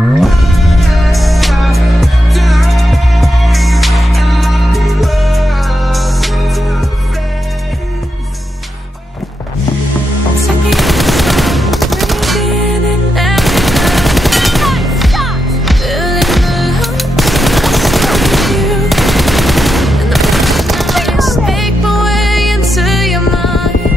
Mm-hmm.